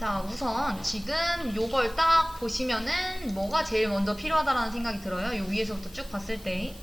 자, 우선 지금 요걸 딱 보시면은 뭐가 제일 먼저 필요하다라는 생각이 들어요. 요 위에서부터 쭉 봤을 때.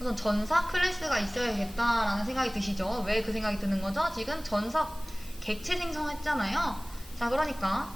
우선 전사 클래스가 있어야겠다라는 생각이 드시죠? 왜 그 생각이 드는 거죠? 지금 전사 객체 생성했잖아요. 자, 그러니까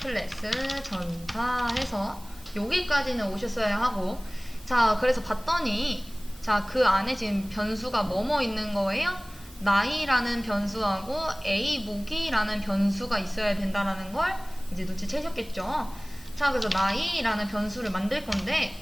클래스 전사 해서 여기까지는 오셨어야 하고 자, 그래서 봤더니 자, 그 안에 지금 변수가 뭐뭐 있는 거예요? 나이라는 변수하고 a 무기라는 변수가 있어야 된다라는 걸 이제 눈치채셨겠죠? 자, 그래서 나이라는 변수를 만들 건데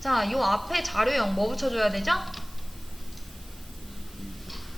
자, 요 앞에 자료형 뭐 붙여줘야 되죠?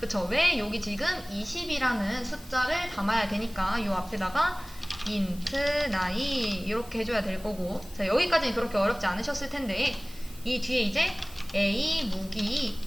그쵸. 왜 여기 지금 20이라는 숫자를 담아야 되니까 요 앞에다가 int 나이 이렇게 해줘야 될 거고 자 여기까지는 그렇게 어렵지 않으셨을 텐데 이 뒤에 이제 a 무기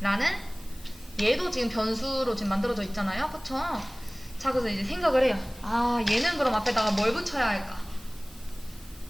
라는 얘도 지금 변수로 지금 만들어져 있잖아요? 그쵸? 자 그래서 이제 생각을 해요. 아 얘는 그럼 앞에다가 뭘 붙여야 할까?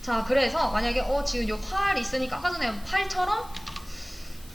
자 그래서 만약에 어 지금 요활 있으니까 아까 전에 활처럼?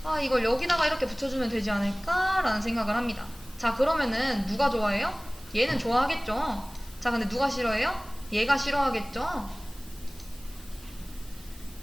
아 이걸 여기다가 이렇게 붙여주면 되지 않을까 라는 생각을 합니다. 자 그러면은 누가 좋아해요? 얘는 좋아하겠죠? 자 근데 누가 싫어해요? 얘가 싫어하겠죠?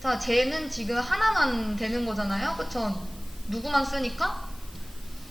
자 쟤는 지금 하나만 되는 거잖아요? 그쵸? 누구만 쓰니까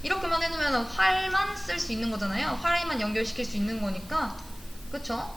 이렇게만 해놓으면 활만 쓸 수 있는 거잖아요. 활만 연결시킬 수 있는 거니까. 그쵸?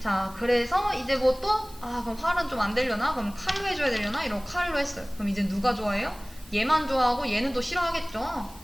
자 그래서 이제 뭐 또 아 그럼 활은 좀 안 되려나? 그럼 칼로 해줘야 되려나? 이러고 칼로 했어요. 그럼 이제 누가 좋아해요? 얘만 좋아하고 얘는 또 싫어하겠죠.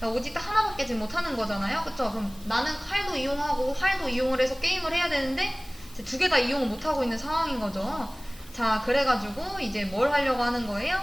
자, 오직 딱 하나밖에 지금 못하는 거잖아요. 그쵸? 그럼 나는 칼도 이용하고 활도 이용을 해서 게임을 해야 되는데 두 개 다 이용을 못하고 있는 상황인 거죠. 자 그래가지고 이제 뭘 하려고 하는 거예요?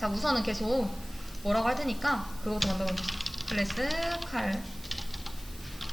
자 우선은 계속 뭐라고 할 테니까 그것도 만들어 놓자 클래스 칼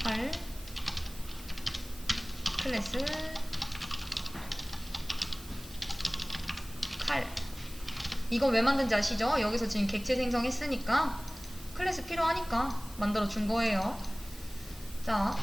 칼, 클래스 칼 이건 왜 만든지 아시죠? 여기서 지금 객체 생성했으니까 클래스 필요하니까 만들어 준 거예요 자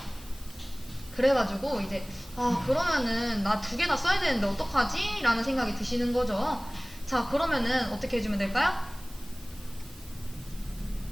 그래가지고 이제 아 그러면은 나 두개다 써야 되는데 어떡하지? 라는 생각이 드시는 거죠 자 그러면은 어떻게 해주면 될까요?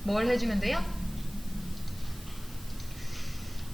뭘 해주면 돼요?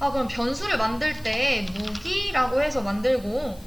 아 그럼 변수를 만들 때 무기라고 해서 만들고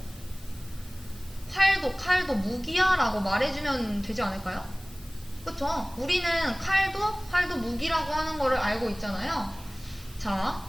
활도 칼도 무기야 라고 말해주면 되지 않을까요? 그쵸? 우리는 칼도 활도 무기라고 하는 거를 알고 있잖아요 자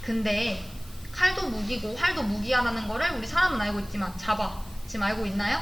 근데 칼도 무기고 활도 무기야라는 거를 우리 사람은 알고 있지만 잡아 지금 알고 있나요?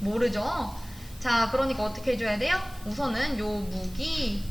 모르죠? 자 그러니까 어떻게 해줘야 돼요? 우선은 요 무기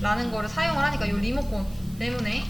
라는 거를 사용을 하니까 요 리모컨 때문에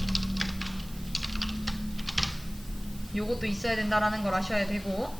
요것도 있어야 된다라는 걸 아셔야 되고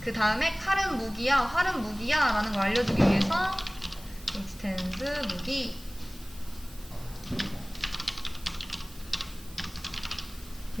그 다음에 칼은 무기야 활은 무기야 라는 걸 알려주기 위해서 extend 무기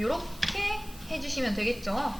요렇게 해주시면 되겠죠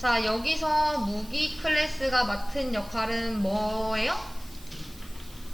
자 여기서 무기 클래스가 맡은 역할은 뭐예요?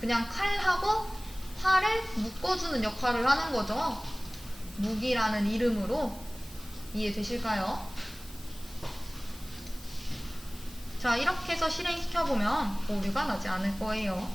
그냥 칼하고 활을 묶어주는 역할을 하는 거죠 무기라는 이름으로 이해되실까요? 자 이렇게 해서 실행시켜보면 오류가 나지 않을 거예요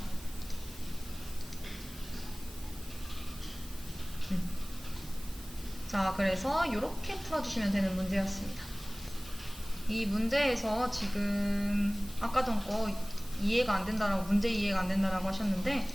음. 자 그래서 이렇게 풀어주시면 되는 문제였습니다 이 문제에서 지금 아까 전 거 이해가 안 된다라고 문제 이해가 안 된다라고 하셨는데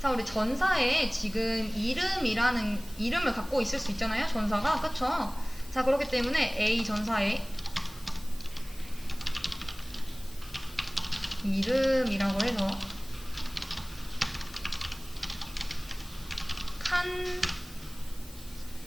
자 우리 전사에 지금 이름이라는 이름을 갖고 있을 수 있잖아요 전사가 그쵸 자 그렇기 때문에 A 전사에 이름이라고 해서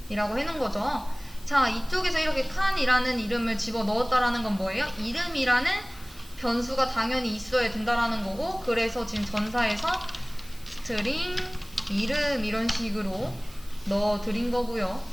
칸이라고 해놓은 거죠. 자, 이쪽에서 이렇게 칸이라는 이름을 집어 넣었다라는 건 뭐예요? 이름이라는 변수가 당연히 있어야 된다라는 거고, 그래서 지금 전사에서 스트링 이름 이런 식으로 넣어 드린 거고요.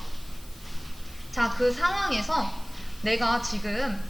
자, 그 상황에서 내가 지금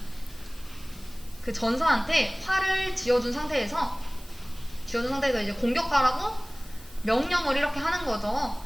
그 전사한테 활을 지어준 상태에서 지어준 상태에서 이제 공격하라고 명령을 이렇게 하는 거죠.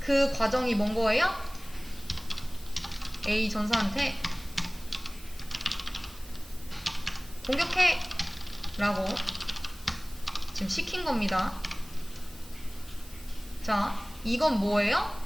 그 과정이 뭔 거예요? A 전사한테 공격해! 라고 지금 시킨 겁니다. 자, 이건 뭐예요?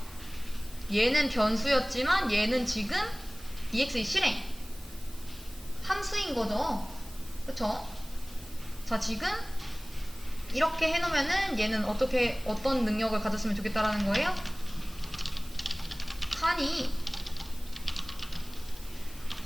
얘는 변수였지만 얘는 지금 EX의 실행. 함수인 거죠. 그쵸? 자, 지금 이렇게 해놓으면은 얘는 어떻게, 어떤 능력을 가졌으면 좋겠다라는 거예요? 칸이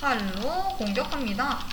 활로 공격합니다.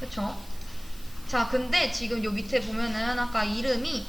그쵸? 자, 근데 지금 요 밑에 보면은 아까 이름이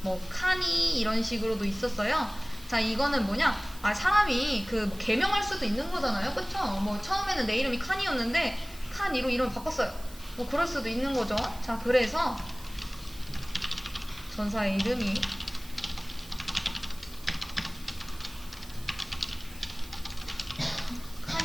뭐 칸이 이런 식으로도 있었어요. 자, 이거는 뭐냐? 아, 사람이 그 뭐 개명할 수도 있는 거잖아요. 그쵸? 뭐 처음에는 내 이름이 칸이었는데 칸이로 이름을 바꿨어요. 뭐 그럴 수도 있는 거죠. 자, 그래서 전사의 이름이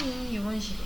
이런 식으로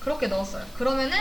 그렇게 넣었어요. 그러면은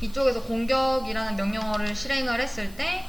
이쪽에서 공격이라는 명령어를 실행을 했을 때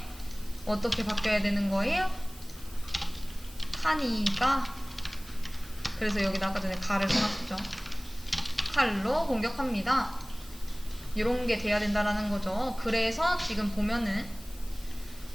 어떻게 바뀌어야 되는 거예요? 칸이가 그래서 여기다 아까 전에 가를 써놨었죠. 칼로 공격합니다. 이런 게 돼야 된다라는 거죠. 그래서 지금 보면은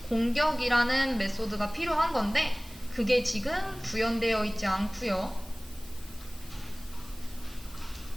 공격이라는 메소드가 필요한 건데 그게 지금 구현되어 있지 않고요.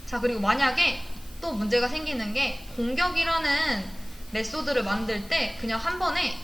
자 그리고 만약에 또 문제가 생기는 게 공격이라는 메소드를 만들 때 그냥 한 번에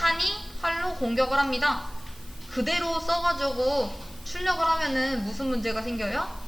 칸이 활로 공격을 합니다. 그대로 써가지고 출력을 하면은 무슨 문제가 생겨요?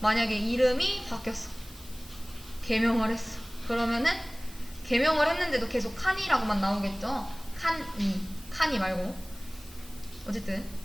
만약에 이름이 바뀌었어. 개명을 했어. 그러면은 개명을 했는데도 계속 칸이라고만 나오겠죠? 칸이. 칸이 말고. 어쨌든.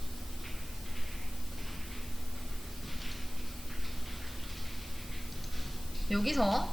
여기서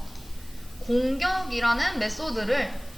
공격이라는 메소드를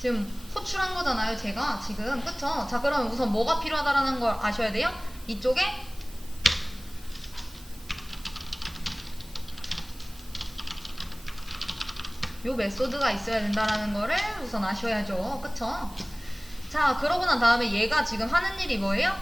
지금 호출한 거잖아요, 제가 지금. 그쵸? 자, 그러면 우선 뭐가 필요하다라는 걸 아셔야 돼요? 이쪽에 요 메소드가 있어야 된다라는 거를 우선 아셔야죠. 그쵸? 자, 그러고 난 다음에 얘가 지금 하는 일이 뭐예요?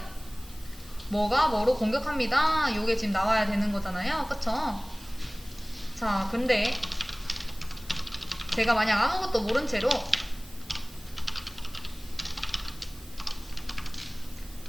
뭐가 뭐로 공격합니다. 요게 지금 나와야 되는 거잖아요. 그쵸? 자, 근데 제가 만약 아무것도 모른 채로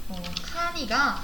어, 카니가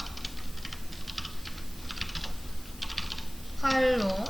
활로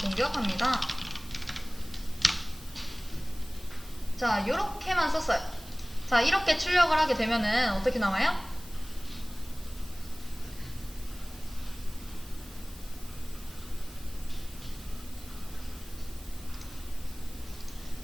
공격합니다. 자, 요렇게만 썼어요. 자, 이렇게 출력을 하게 되면은 어떻게 나와요?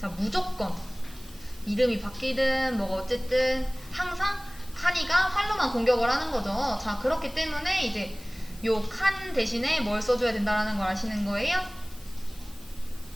자, 무조건 이름이 바뀌든 뭐가 어쨌든 항상 칸이가 활로만 공격을 하는 거죠. 자, 그렇기 때문에 이제 요 칸 대신에 뭘 써줘야 된다라는 걸 아시는 거예요?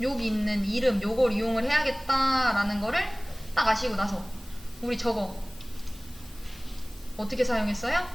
여기 있는 이름 요걸 이용을 해야겠다라는 거를 딱 아시고 나서 우리 저거 어떻게 사용했어요?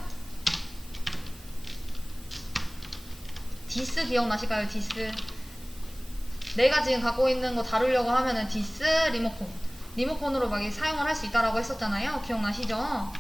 디스 기억나실까요? 디스 내가 지금 갖고 있는 거 다루려고 하면은 디스 리모컨 리모컨으로 막 사용을 할 수 있다라고 했었잖아요 기억나시죠?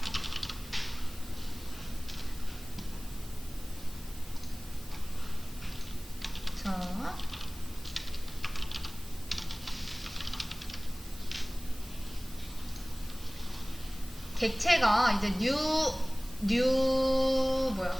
자 객체가 이제 뉴, 뉴, 뭐야.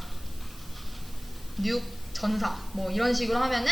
뉴 전사. 뭐 이런 식으로 하면은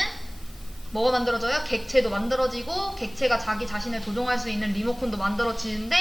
뭐가 만들어져요? 객체도 만들어지고 객체가 자기 자신을 조종할 수 있는 리모컨도 만들어지는데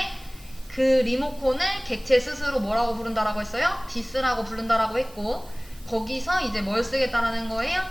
그 리모컨을 객체 스스로 뭐라고 부른다라고 했어요? 디스라고 부른다라고 했고 거기서 이제 뭘 쓰겠다라는 거예요?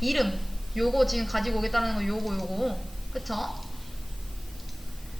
이름. 요거 지금 가지고 오겠다는 거 요거 요거. 그쵸?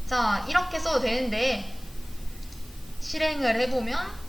자, 이렇게 써도 되는데 실행을 해보면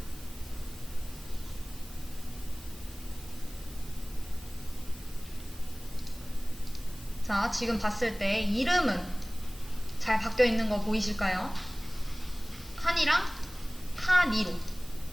자 지금 봤을 때 이름은 잘 바뀌어 있는 거 보이실까요? 칸이랑 카니로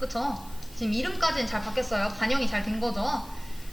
그쵸? 지금 이름까지는 잘 바뀌었어요 반영이 잘 된 거죠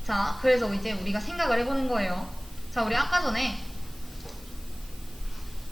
자 그래서 이제 우리가 생각을 해보는 거예요 자 우리 아까 전에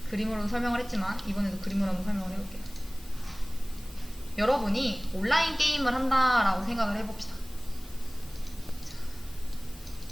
그림으로 설명을 했지만 이번에도 그림으로 한번 설명을 해볼게요 여러분이 온라인 게임을 한다라고 생각을 해봅시다.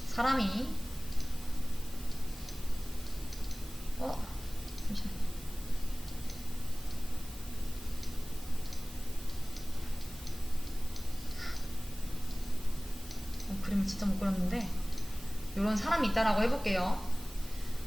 사람이 어, 잠시만. 어, 그림을 진짜 못 그렸는데 이런 사람이 있다라고 해볼게요.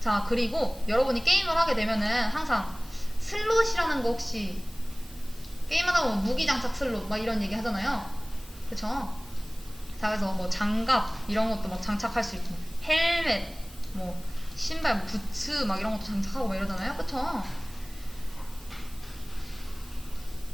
자, 그리고 여러분이 게임을 하게 되면은 항상 슬롯이라는 거 혹시 게임하다 보면 무기장착 슬롯 막 이런 얘기 하잖아요. 그쵸? 자, 그래서 뭐 장갑 이런 것도 막 장착할 수 있고 헬멧 뭐 신발 부츠 막 이런 것도 장착하고 막 이러잖아요. 그쵸?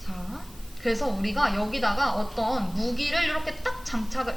자 그래서 우리가 여기다가 어떤 무기를 이렇게 딱 장착을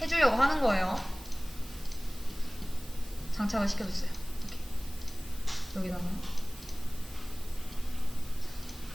해주려고 하는 거예요. 장착을 시켜줬어요. 여기다가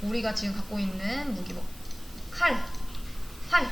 우리가 지금 갖고 있는 무기 뭐 칼, 활,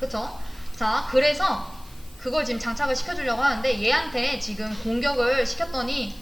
그쵸? 자, 그래서 그걸 지금 장착을 시켜주려고 하는데 얘한테 지금 공격을 시켰더니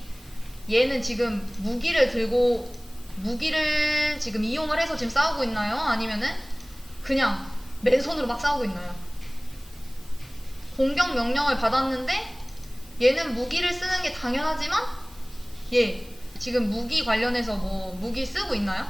얘는 지금 무기를 들고 무기를 지금 이용을 해서 지금 싸우고 있나요? 아니면은 그냥 맨손으로 막 싸우고 있나요? 공격 명령을 받았는데 얘는 무기를 쓰는 게 당연하지만 얘 지금 무기 관련해서 뭐 무기 쓰고 있나요?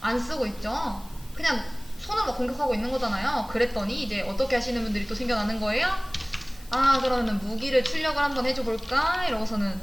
안 쓰고 있죠. 그냥 손으로 공격하고 있는 거잖아요. 그랬더니 이제 어떻게 하시는 분들이 또 생겨나는 거예요? 아 그러면은 무기를 출력을 한번 해줘 볼까? 이러고서는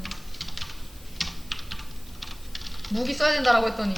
무기 써야 된다라고 했더니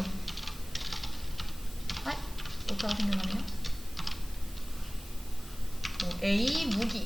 아이 오타가 생겨나네요. 뭐, A 무기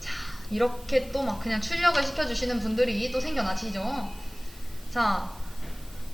자 이렇게 또 막 그냥 출력을 시켜주시는 분들이 또 생겨나시죠. 자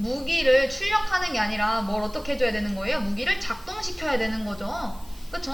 무기를 출력하는 게 아니라 뭘 어떻게 해줘야 되는 거예요? 무기를 작동시켜야 되는 거죠. 그쵸?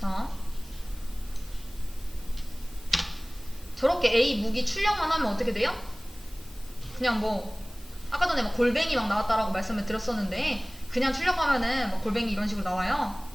자. 저렇게 A 무기 출력만 하면 어떻게 돼요? 그냥 뭐, 아까 전에 막 골뱅이 막 나왔다라고 말씀을 드렸었는데, 그냥 출력하면은 막 골뱅이 이런 식으로 나와요.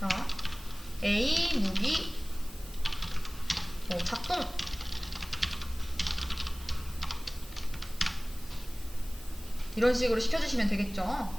자. A 무기, 뭐, 작동. 이런 식으로 시켜주시면 되겠죠.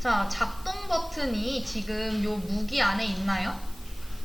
자, 작동 버튼이 지금 요 무기 안에 있나요?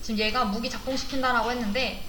지금 얘가 무기 작동시킨다라고 했는데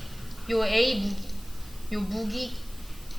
요 A 무기, 요 무기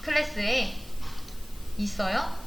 클래스에 있어요?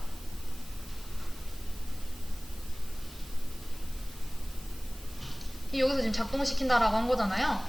이 여기서 지금 작동시킨다라고 한 거잖아요.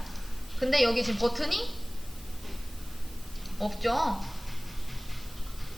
근데 여기 지금 버튼이 없죠?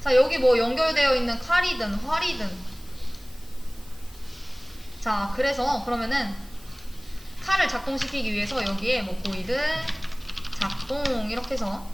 자, 여기 뭐 연결되어 있는 칼이든 활이든. 자, 그래서 그러면은 칼을 작동시키기 위해서 여기에 뭐 보이드 작동 이렇게 해서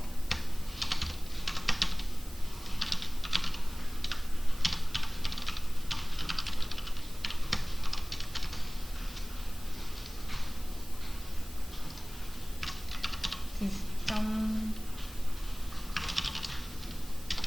디스점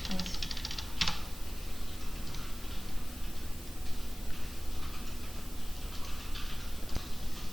알겠습니다.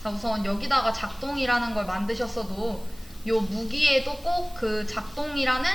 자, 우선 여기다가 작동이라는 걸 만드셨어도 요 무기에도 꼭 그 작동이라는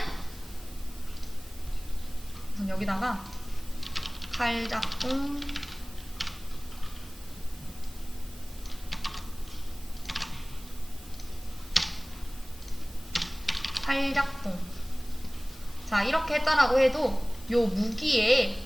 우선 여기다가 칼 작동. 칼 작동. 자 이렇게 했다라고 해도 요 무기에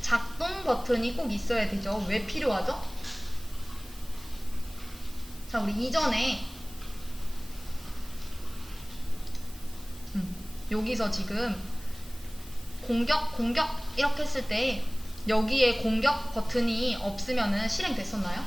작동 버튼이 꼭 있어야 되죠. 왜 필요하죠? 자, 우리 이전에 음, 여기서 지금 공격, 공격 이렇게 했을 때 여기에 공격 버튼이 없으면은 실행됐었나요?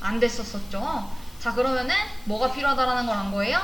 안 됐었었죠. 자, 그러면은 뭐가 필요하다라는 걸 안 거예요?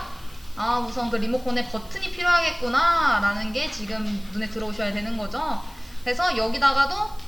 아, 우선 그 리모컨에 버튼이 필요하겠구나 라는 게 지금 눈에 들어오셔야 되는 거죠. 그래서 여기다가도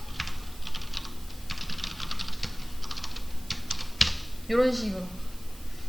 이런 식으로.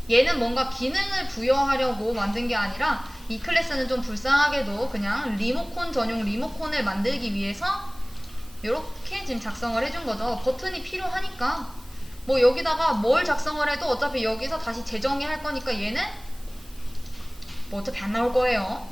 얘는 뭔가 기능을 부여하려고 만든 게 아니라 이 클래스는 좀 불쌍하게도 그냥 리모콘 전용 리모콘을 만들기 위해서 이렇게 지금 작성을 해준 거죠. 버튼이 필요하니까. 뭐 여기다가 뭘 작성을 해도 어차피 여기서 다시 재정의 할 거니까 얘는 뭐 어차피 안 나올 거예요.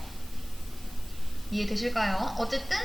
이해되실까요? 어쨌든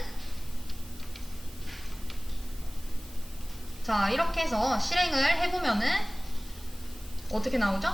자 이렇게 해서 실행을 해보면은 어떻게 나오죠?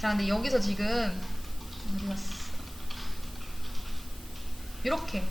자, 근데 여기서 지금 어디 갔어? 이렇게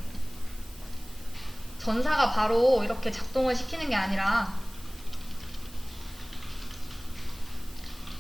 전사가 바로 이렇게 작동을 시키는 게 아니라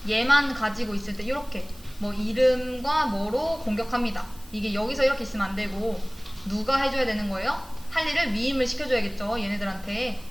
얘만 가지고 있을 때 이렇게 뭐 이름과 뭐로 공격합니다. 이게 여기서 이렇게 있으면 안 되고 누가 해줘야 되는 거예요? 할 일을 위임을 시켜줘야겠죠. 얘네들한테.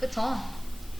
그쵸?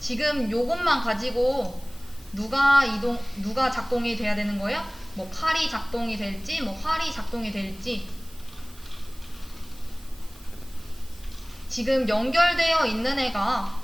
지금 요것만 가지고 누가 이동, 누가 작동이 돼야 되는 거예요? 뭐 칼이 작동이 될지, 뭐 활이 작동이 될지. 지금 연결되어 있는 애가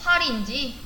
활인지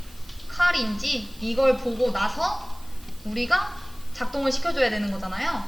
칼인지 이걸 보고 나서 우리가 작동을 시켜줘야 되는 거잖아요.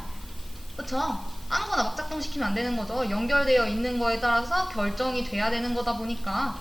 그쵸? 아무거나 막 작동시키면 안 되는 거죠. 연결되어 있는 거에 따라서 결정이 돼야 되는 거다 보니까.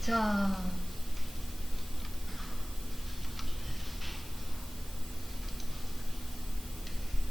자.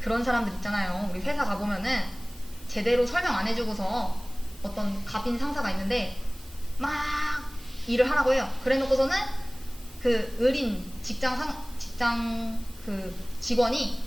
그런 사람들 있잖아요. 우리 회사 가보면은 제대로 설명 안 해주고서 어떤 갑인 상사가 있는데 막 일을 하라고 해요. 그래 놓고서는 그 을인 직장 상, 직장 그 직원이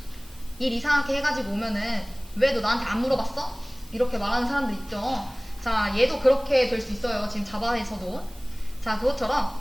일 이상하게 해가지고 오면은 왜 너 나한테 안 물어봤어? 이렇게 말하는 사람들 있죠. 자, 얘도 그렇게 될 수 있어요. 지금 자바에서도. 자, 그것처럼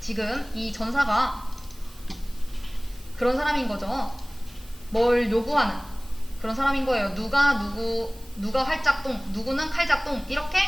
지금 이 전사가 그런 사람인 거죠. 뭘 요구하는 그런 사람인 거예요. 누가 누구 누가 활작동, 누구는 칼작동 이렇게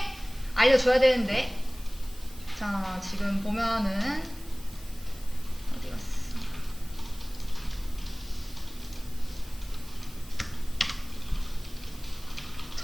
알려줘야 되는데 자 지금 보면은 어디 갔어?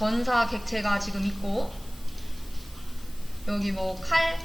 전사 객체가 지금 있고 여기 뭐 칼,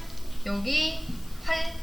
여기 활,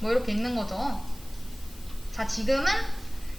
뭐 이렇게 있는 거죠. 자 지금은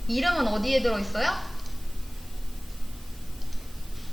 이름은 어디에 들어있어요?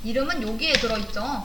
이름은 여기에 들어있죠.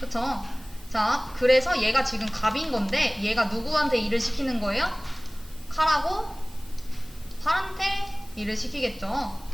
그쵸? 자, 그래서 얘가 지금 갑인 건데, 얘가 누구한테 일을 시키는 거예요? 칼하고 팔한테 일을 시키겠죠.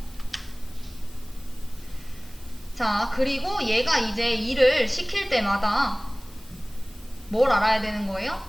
자, 그리고 얘가 이제 일을 시킬 때마다 뭘 알아야 되는 거예요?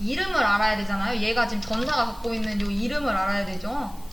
이름을 알아야 되잖아요. 얘가 지금 전사가 갖고 있는 요 이름을 알아야 되죠.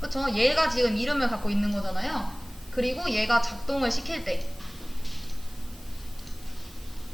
그쵸? 얘가 지금 이름을 갖고 있는 거잖아요. 그리고 얘가 작동을 시킬 때,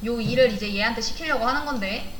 요 일을 이제 얘한테 시키려고 하는 건데,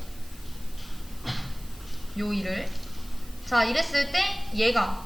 요 일을. 자, 이랬을 때 얘가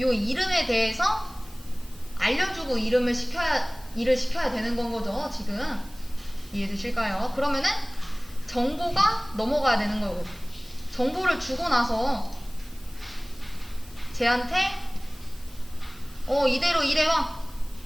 요 이름에 대해서 알려주고 이름을 시켜야, 일을 시켜야 되는 건 거죠, 지금. 이해되실까요? 그러면은 정보가 넘어가야 되는 거고, 정보를 주고 나서 쟤한테 어 이대로 이래와.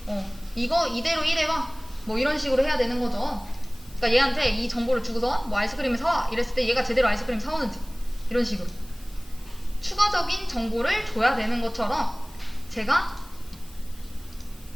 어 이거 이대로 이래와. 뭐 이런 식으로 해야 되는 거죠. 그러니까 얘한테 이 정보를 주고서 뭐 아이스크림을 사와. 이랬을 때 얘가 제대로 아이스크림 사오는지. 이런 식으로. 추가적인 정보를 줘야 되는 것처럼 제가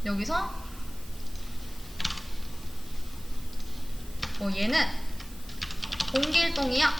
여기서 뭐 얘는 공길동이야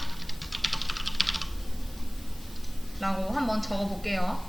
라고 한번 적어 볼게요.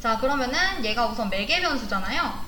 자, 그러면은 얘가 우선 매개 변수잖아요.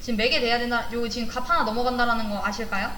지금 매개 돼야 된다. 요 지금 값 하나 넘어간다라는 거 아실까요?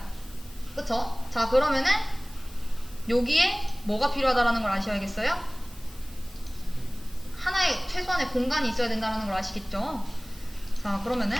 그쵸? 자, 그러면은 여기에 뭐가 필요하다라는 걸 아셔야겠어요? 하나의 최소한의 공간이 있어야 된다는 걸 아시겠죠? 자, 그러면은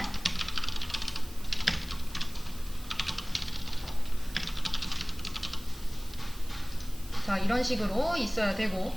자 이런 식으로 있어야 되고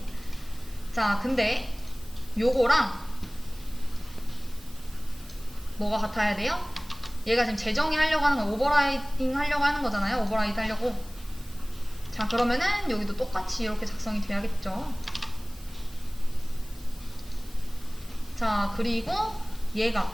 자 근데 요거랑 뭐가 같아야 돼요? 얘가 지금 재정의 하려고 하는 거 오버라이딩 하려고 하는 거잖아요 오버라이드 하려고 자 그러면은 여기도 똑같이 이렇게 작성이 돼야겠죠 자 그리고 얘가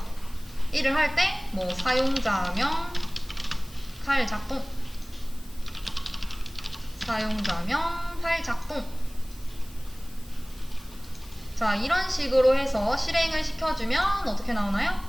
일을 할 때 뭐 사용자명 칼 작동 사용자명 파일 작동 자 이런 식으로 해서 실행을 시켜주면 어떻게 나오나요?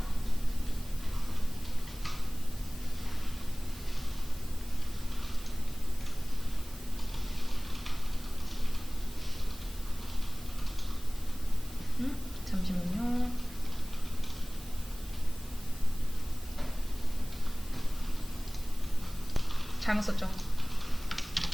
잘못 썼죠.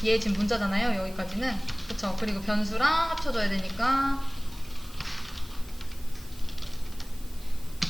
얘 지금 문자잖아요. 여기까지는. 그쵸. 그리고 변수랑 합쳐줘야 되니까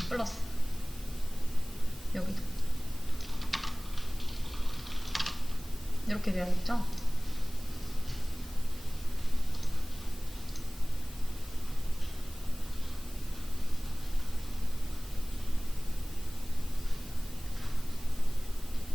플러스 여기도 이렇게 돼야겠죠?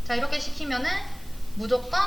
자 이렇게 시키면은 무조건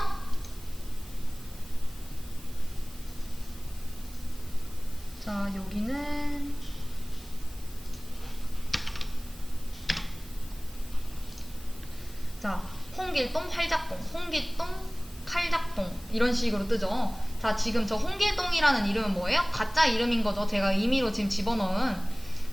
자 여기는 자 홍길동 활작동 홍길동 칼작동 이런 식으로 뜨죠 자 지금 저 홍길동이라는 이름은 뭐예요? 가짜 이름인 거죠 제가 임의로 지금 집어넣은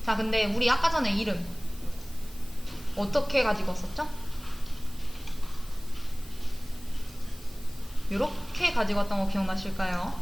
자 근데 우리 아까 전에 이름 어떻게 가지고 왔었죠? 이렇게 가지고 왔던 거 기억나실까요?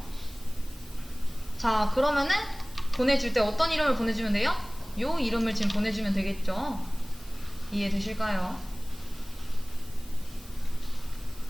자 그러면은 보내줄 때 어떤 이름을 보내주면 돼요? 요 이름을 지금 보내주면 되겠죠? 이해되실까요?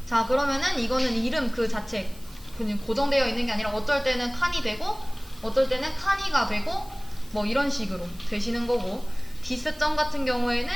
자 그러면은 이거는 이름 그 자체 그냥 고정되어 있는 게 아니라 어떨 때는 칸이 되고 어떨 때는 칸이가 되고 뭐 이런 식으로 되시는 거고 디스점 같은 경우에는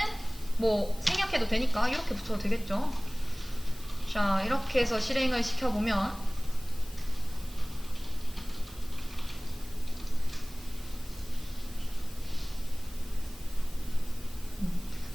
뭐 생략해도 되니까 이렇게 붙여도 되겠죠 자 이렇게 해서 실행을 시켜보면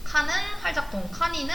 칸은 활작동, 칸이는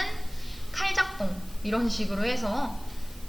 칼작동 이런 식으로 해서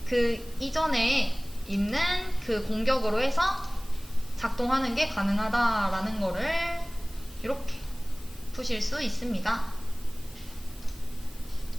그 이전에 있는 그 공격으로 해서 작동하는 게 가능하다라는 거를 이렇게 푸실 수 있습니다.